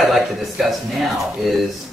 I'd like to discuss now is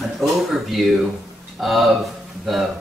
an overview of the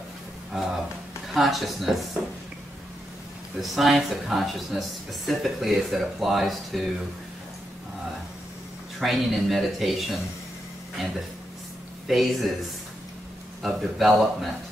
uh, consciousness, the science of consciousness, specifically as it applies to uh, training in meditation and the phases of development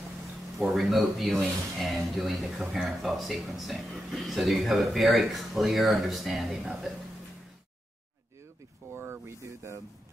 for remote viewing and doing the coherent thought sequencing. So that you have a very clear understanding of it.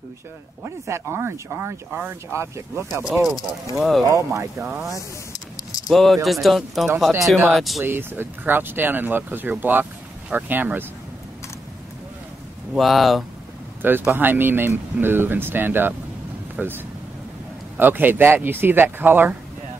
The. What is that orange, orange, orange object? Look how Oh, beautiful. whoa. Oh my God. Whoa, whoa Film just it. don't don't, pop too up, much. please. Uh, Crouch down and look, because you'll block our cameras. Wow. Those behind me may move and stand up, because. Okay, that you see that color? Yeah.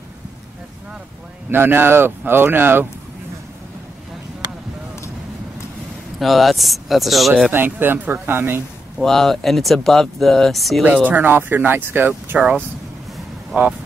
That's not a plane. No, no. Oh no. No, that's that's a So ship. let's thank them for coming. Wow, and it's above the sea Please level. turn off your night scope, Charles. Off.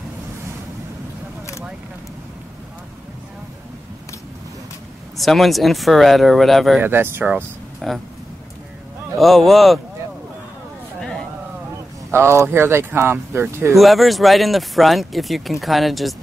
Someone's infrared or whatever. Yeah, that's Charles. Oh, oh whoa. Oh, here they come. There are two. Whoever's right in the front, if you can kind of just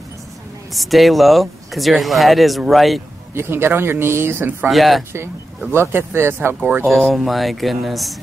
stay low, because your low. head is right. You can get on your knees in front Yeah. of Richie. Look at this, how gorgeous. Oh my goodness.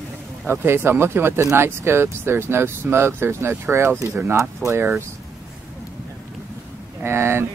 Okay, so I'm looking with the night scopes. There's no smoke, there's no trails. These are not flares. And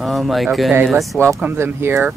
Oh my okay, goodness. Okay, let's welcome them here.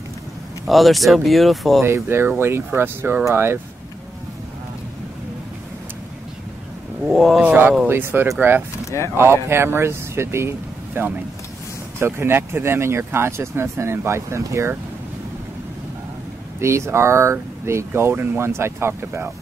oh, they're so they're- beautiful. They they were waiting for us to arrive. Whoa. Jacques, please photograph. Yeah, oh, All yeah. cameras should be filming. So connect to them in your consciousness and invite them here. These are the golden ones I talked about.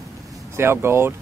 See how gold?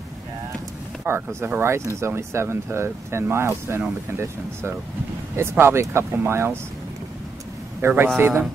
Are because the horizon is only seven to ten miles, depending on the conditions. So it's probably a couple miles. Everybody see Wow. them?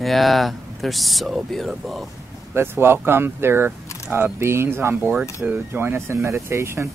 Yeah, they're so beautiful. Let's welcome their uh, beings on board to join us in meditation.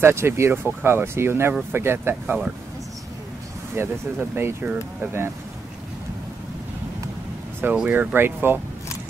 Such a beautiful color, so you'll never forget that color. Yeah, this is a major event. So we are grateful.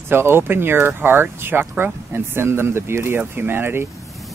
So open your heart chakra and send them the beauty of humanity.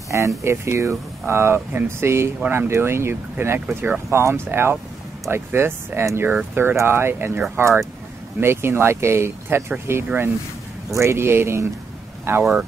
And if you uh, can see what I'm doing, you connect with your palms out like this, and your third eye and your heart, making like a tetrahedron radiating our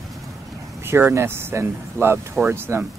pureness and love towards them.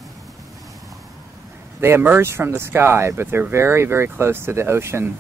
They emerge from the sky, but they're very, very close to the ocean.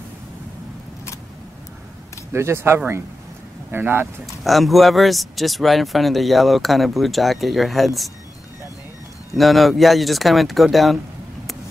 They're just hovering. They're not. Um, whoever's just right in front of the yellow kind of blue jacket, your head's. No, no, yeah, you just kind of went to go down.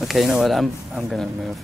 Okay, you know what? I'm I'm gonna move.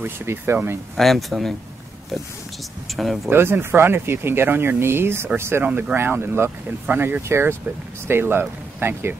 We should be filming. I am filming, but just trying to avoid. Those in front, if you can get on your knees or sit on the ground and look in front of your chairs, but stay low. Thank you.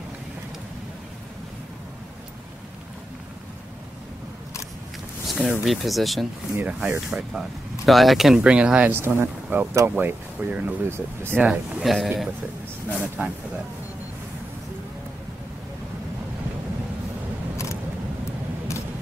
Just gonna reposition. You need a higher tripod. No, I, I can bring it high. I just don't. want Well, don't wait, or you're going to lose it. Just Yeah. stay. Yeah, yeah, keep yeah. with it. There's not enough time for that.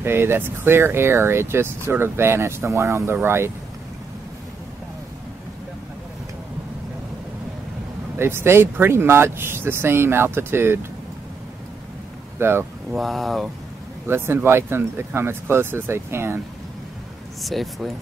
Okay, that's clear air. It just sort of vanished, the one on the right. They've stayed pretty much the same altitude, though. Wow, Let's invite them to come as close as they can. safely.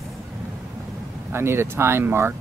I need a time mark.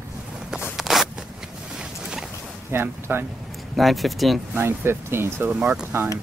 Cam, time? Nine fifteen. 9.15, so the mark time.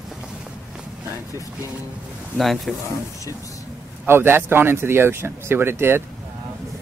915 Nine fifteen. ships. Oh, that's gone into the ocean. See what it did?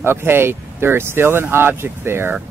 Okay, there is still an object there.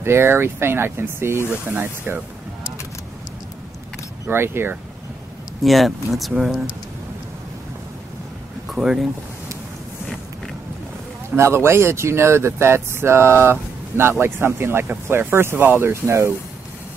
Very faint, I can see with the night scope. Right here. Yeah, that's where uh, recording. Now, the way that you know that that's uh, not like something like a flare, first of all, there's no,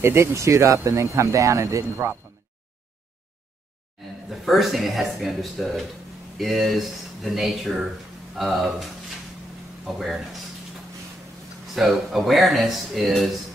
it didn't shoot up and then come down and didn't drop from. And the first thing that has to be understood is the nature of awareness. So, awareness is,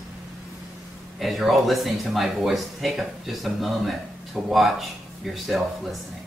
as you're all listening to my voice, take a, just a moment to watch yourself listening.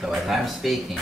So, as I'm speaking,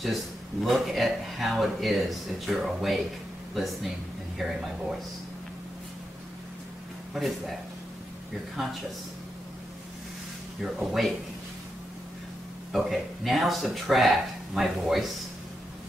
just look at how it is that you're awake, listening, and hearing my voice. What is that? You're conscious. You're awake. Okay, now subtract my voice,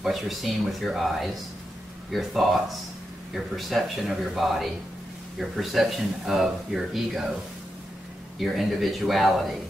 what you're seeing with your eyes, your thoughts, your perception of your body, your perception of your ego, your individuality.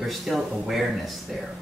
There's still awareness there.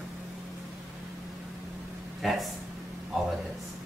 That's all it is.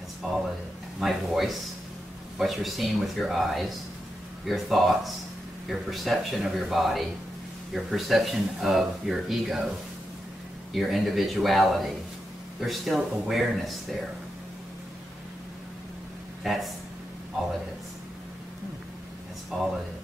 That's all it is. My voice, what you're seeing with your eyes, your thoughts, your perception of your body, your perception of your ego, your individuality. There's still awareness there. That's all it is. That's all it is.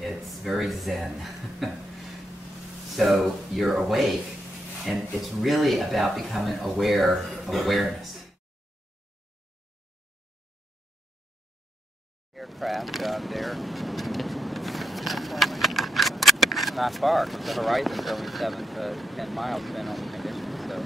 It's very zen. so you're awake, and it's really about becoming aware of awareness. Aircraft out there. Not far, because the horizon's only 7 to 10 miles, depending on the conditions. So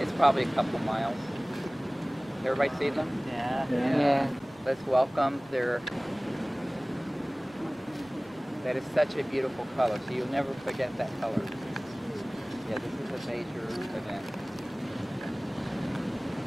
it's probably a couple miles. Everybody see them? Yeah. Yeah. Let's welcome their. That is such a beautiful color, so you'll never forget that color. Yeah, this is a major event.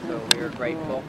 So we are grateful.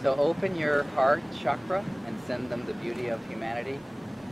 So open your heart chakra and send them the beauty of humanity.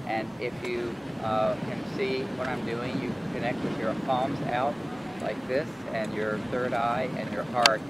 And if you uh, can see what I'm doing, you connect with your palms out like this, and your third eye and your heart,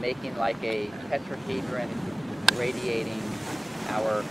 making like a tetrahedron radiating our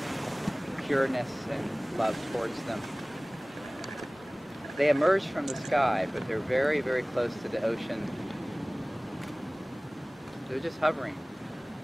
pureness and love towards them. They emerge from the sky, but they're very, very close to the ocean. They're just hovering.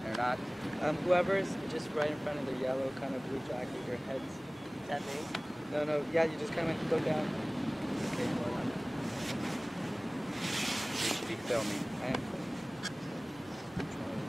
They're not. Um, whoever's just right in front of the yellow kind of blue jacket, your head's. Is that me? No, no, yeah, you just kind of go down. Okay, hold on. You should be filming. I am.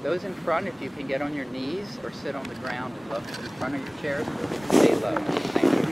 Those in front, if you can get on your knees or sit on the ground and look in front of your chairs, stay low. Thank you.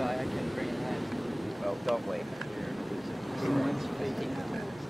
I can bring that. Well, don't wait.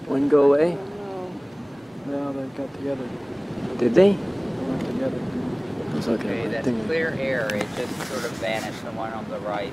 One go away? No, they got together. Did they? They went together. It's Okay, okay. That's think- clear air. It just sort of vanished, the one on the right.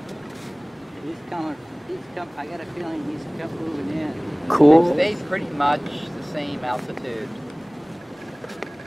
He's coming. He's come. I got a feeling he's come moving in. Cool. They stayed pretty much the same altitude.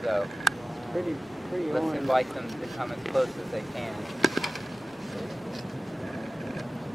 So Pretty, pretty let's orange. invite them to come as close as they can.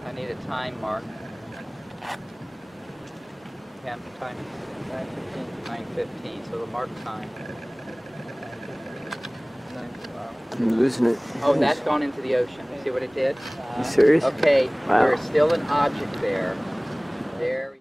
I need a time mark. Camp time is 9.15, so the mark time. Nine twelve. I'm losing it. Oh, that's gone into the ocean. See what it did? You serious? Okay, Wow. there's still an object there. Very.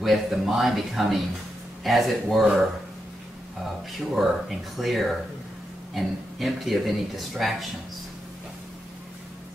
With the mind becoming, as it were, uh, pure and clear and empty of any distractions.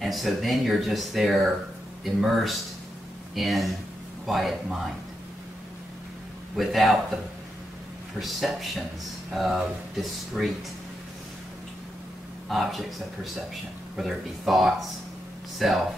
And so then you're just there immersed in quiet mind without the perceptions of discrete objects of perception, whether it be thoughts, self,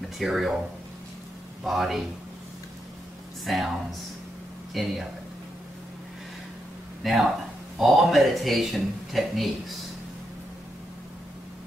material, body, sounds, any of it. Now, all meditation techniques,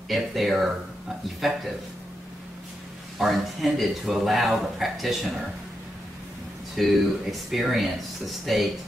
if they are uh, effective, are intended to allow the practitioner to experience the state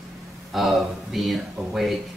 of being awake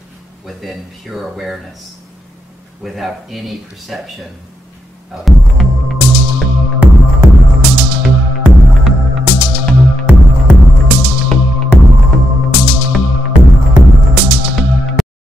within pure awareness without any perception Okay.